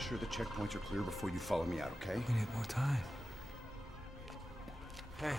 sure the checkpoints are clear before you follow me out, okay? We need more time. Hey.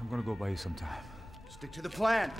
I'm gonna go buy you some time. Stick to the plan.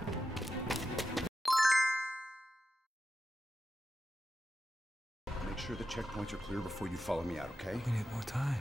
Make sure the checkpoints are clear before you follow me out, okay? We need more time.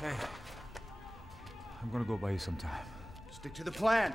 Hey. I'm gonna go buy you some time. Stick to the plan.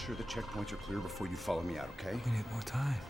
Sure the checkpoints are clear before you follow me out, okay? We need more time.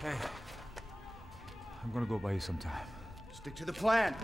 Hey. I'm gonna go buy you some time. Stick to the plan.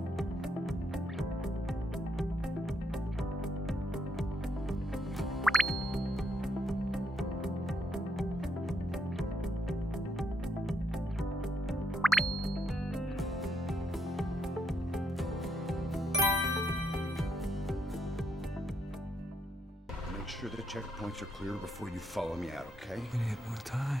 Make sure the checkpoints are clear before you follow me out, okay? We need more time.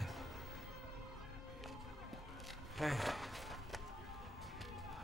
Hey.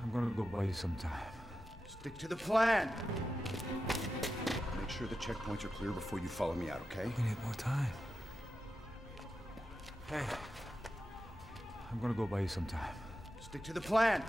I'm gonna go buy you some time. Stick to the plan. Make sure the checkpoints are clear before you follow me out, okay? We need more time. Hey. I'm gonna go buy you some time. Stick to the plan.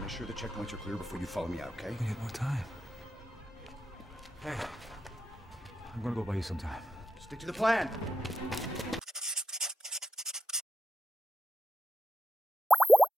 Make sure the checkpoints are clear before you follow me out, okay? We need more time. Hey. I'm gonna go buy you some time. Stick to the plan.